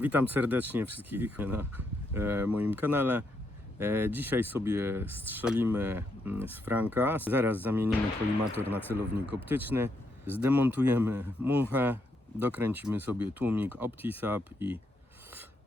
Witam serdecznie wszystkich na e, moim kanale. E, dzisiaj sobie strzelimy mm, z Franka. Zaraz zamienimy kolimator na celownik optyczny. Zdemontujemy muchę, dokręcimy sobie tłumik OptiSub i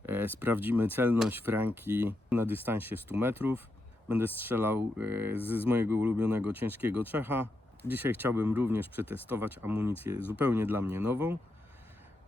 e, sprawdzimy celność Franki na dystansie 100 metrów. Będę strzelał z mojego ulubionego ciężkiego Czecha. Dzisiaj chciałbym również przetestować amunicję zupełnie dla mnie nową.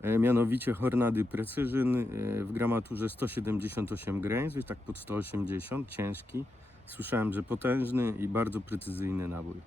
E, mianowicie Hornady Precision e, w gramaturze 178 grains, więc tak pod 180, ciężki. Słyszałem, że potężny i bardzo precyzyjny nabój.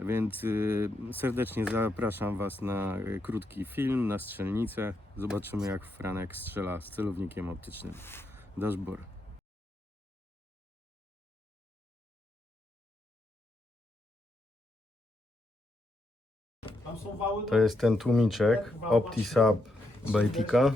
Więc e, serdecznie zapraszam Was na krótki film, na strzelnicę. Zobaczymy jak Franek strzela z celownikiem optycznym. Dashboard. To jest ten tłumiczek OptiSub Baltica.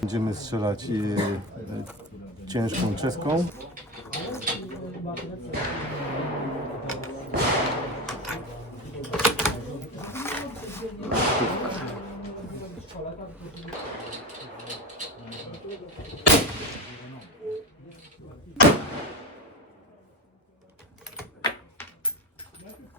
Będziemy strzelać e, ciężką czeską.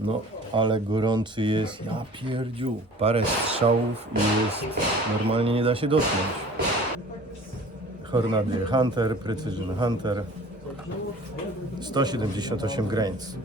No, ale gorący jest. Ja pierdziu. Parę strzałów i jest. Normalnie nie da się dotknąć. Hornady Hunter, Precision Hunter. 178 grains.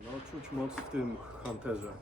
No, czuć moc w tym Hunterze.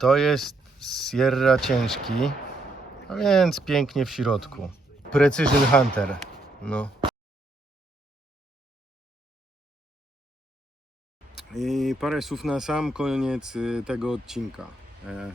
To jest Sierra ciężki, a więc pięknie w środku. Precision Hunter. No. I parę słów na sam koniec y, tego odcinka. E,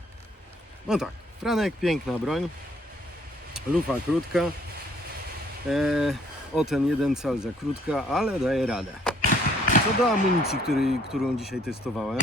No tak, Franek, piękna broń. Lufa krótka. E, O ten jeden cal za krótka, ale daje radę. Co do amunicji, której, którą dzisiaj testowałem,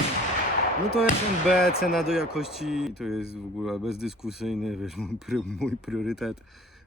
no to SNB, cena do jakości to jest w ogóle bezdyskusyjny, wiesz, mój, mój priorytet.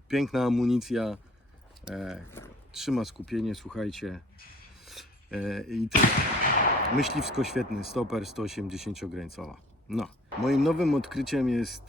Piękna amunicja, e, trzyma skupienie, słuchajcie. E, I tyle. Myśliwsko świetny stoper 180 grańcowa. No. Moim nowym odkryciem jest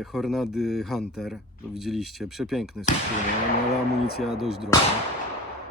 e, Hornady Hunter. To widzieliście, przepiękne skupienie, ale amunicja dość droga.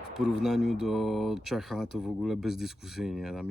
W porównaniu do Czecha to w ogóle bezdyskusyjnie. Tam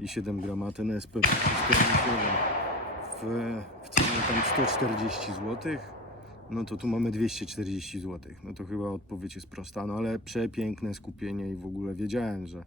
11,7 gram, a ten SP w, w cenie tam 140 zł. No to tu mamy 240 zł. No to chyba odpowiedź jest prosta, no ale przepiękne skupienie i w ogóle wiedziałem, że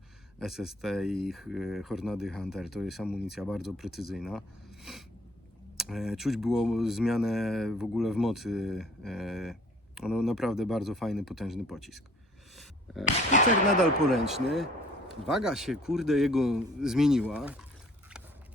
SST i y, Hornady Hunter to jest amunicja bardzo precyzyjna. E, Czuć było zmianę w ogóle w mocy. e, No naprawdę bardzo fajny, potężny pocisk. E, Kucer nadal poręczny. Waga się, kurde, jego zmieniła.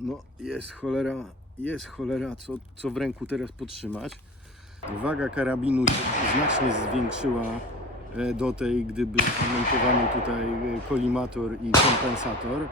No jest cholera, jest cholera, co, co w ręku teraz podtrzymać. Waga karabinu się znacznie zwiększyła e, do tej, gdyby montowano tutaj e, kolimator i kompensator.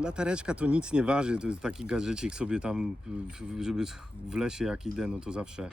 Latareczka to nic nie waży, to jest taki gadżecik sobie tam, żeby w lesie jak idę, no to zawsze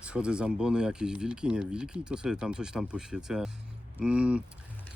schodzę z ambony, jakieś wilki, nie wilki, to sobie tam coś tam poświecę.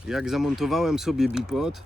Jak zamontowałem sobie bipod,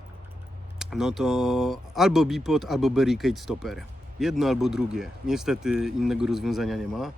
no to albo bipod, albo barricade stopper. Jedno albo drugie. Niestety innego rozwiązania nie ma.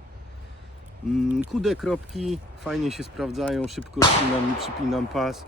Mm, Kude kropki fajnie się sprawdzają, szybko spinam i przypinam pas.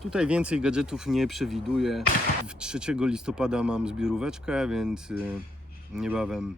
Tutaj więcej gadżetów nie przewiduję. W 3 listopada mam zbioróweczkę, więc y, niebawem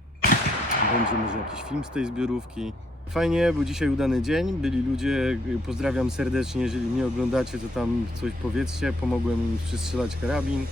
będzie może jakiś film z tej zbiorówki. Fajnie, był dzisiaj udany dzień, byli ludzie, pozdrawiam serdecznie, jeżeli mnie oglądacie, to tam coś powiedzcie, pomogłem im przystrzelać karabin.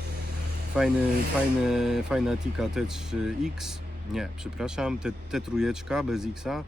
Fajny, fajny, fajna Tika T3X, Nie, przepraszam, te, te trójeczka bez X-a. E,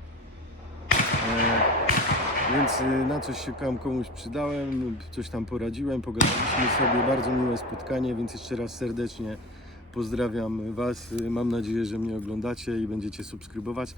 więc y, na coś się tam komuś przydałem, coś tam poradziłem, pogadaliśmy sobie, bardzo miłe spotkanie, więc jeszcze raz serdecznie pozdrawiam Was. Mam nadzieję, że mnie oglądacie i będziecie subskrybować.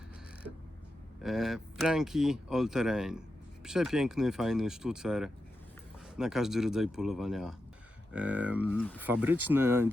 E, Franki All Terrain. Przepiękny, fajny sztucer na każdy rodzaj polowania. Fabryczny,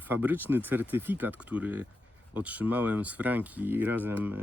fabryczny certyfikat, który otrzymałem z Franki razem e,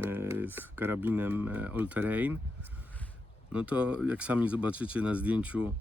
z karabinem e, All Terrain, no to jak sami zobaczycie na zdjęciu,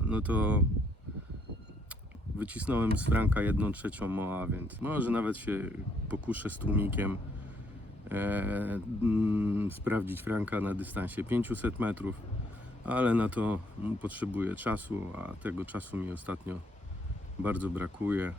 no to wycisnąłem z Franka jedną trzecią moła, więc może nawet się pokuszę z tłumikiem e, mm, sprawdzić Franka na dystansie 500 metrów, ale na to potrzebuję czasu, a tego czasu mi ostatnio bardzo brakuje.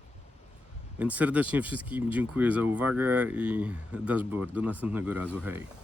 Więc serdecznie wszystkim dziękuję za uwagę i dashboard. Do następnego razu. Hej!